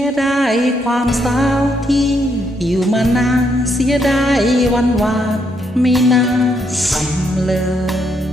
เสียดายความสาวที่อยู่มานานเสียดายวันวานไม่น่าทำเลย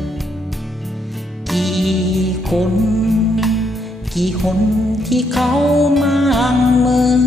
กี่คน กี่คนที่เขามางมือ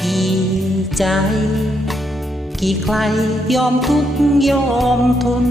กี่ใจ กี่ใครยอมทุกยอมทน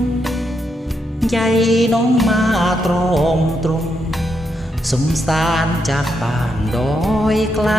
ใยน้องมาตรอมตรง สมสารจากบ้านดอยไกล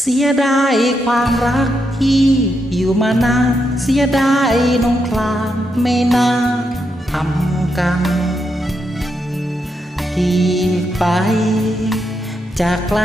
เสียดายความรักที่อยู่มานานเสียดายน้องคลางไม่น่าทำกันที่ไป จากไกล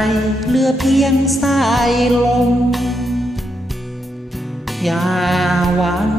เหลือเพียงสายลมอย่าหวัง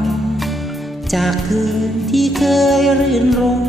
จากคืนที่เคยรื่นรม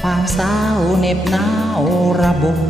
ความเศร้าเหน็บหนาวระบม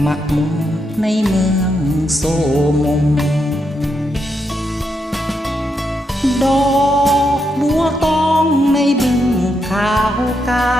หมักหมุมในเมืองโซมมดอกบัวตองในบึงขาวกา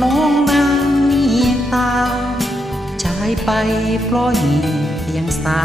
น้องนางมีตามชายไปปล่อยเพียงสา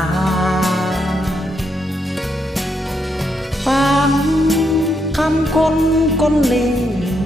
คำคนคนเล่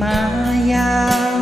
มายาว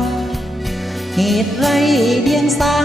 เหตุไรเดียงสา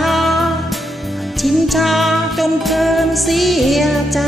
ชินชาจนเกินเสียใจ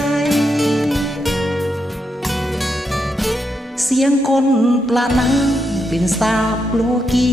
เสียงคนปลาน้ำเป็นสาบโลกี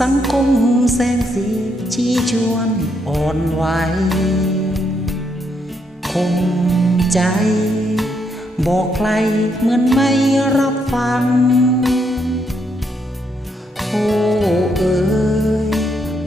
สังคมแสงสีชี้ชวนอ่อนไหวคงใจ บอกใครเหมือนไม่รับฟัง โอ้เอ๋ย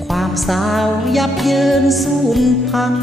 ความสาวยับเยินสูญพัง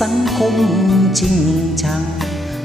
สังคมจริงชัง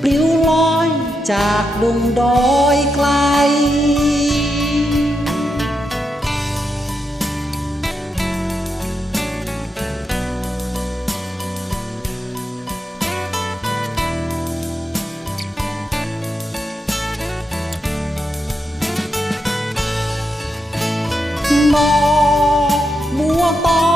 ปลิวลอยจากดงดอยไกล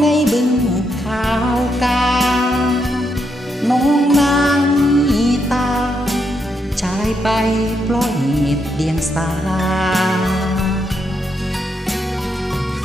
ในบึงขาวกา น้องนางมีตา ชายไปปล่อยเดียงสา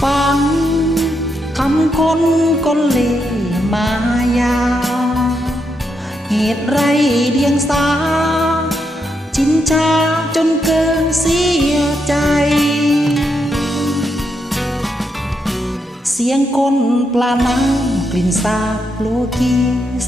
ฟังคำคนคนเล่มายา เหตุไรเดียงสาจินชาจนเกินสี ยใจเสียงคนปลาน้ำกลิ่นสาบโลกี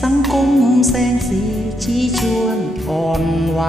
สังคมแสงสีชี้ชวนอ่อนไหว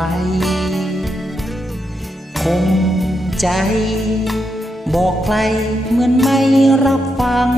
คงใจ บอกใครเหมือนไม่รับฟัง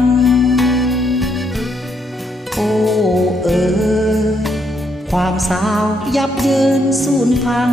โอ้เอ๋ยความสาวยับเยินสูญพัง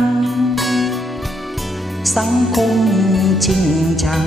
สังคมชิงชัง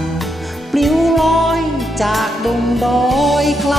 ปลิวลอย จากดงดอยไกล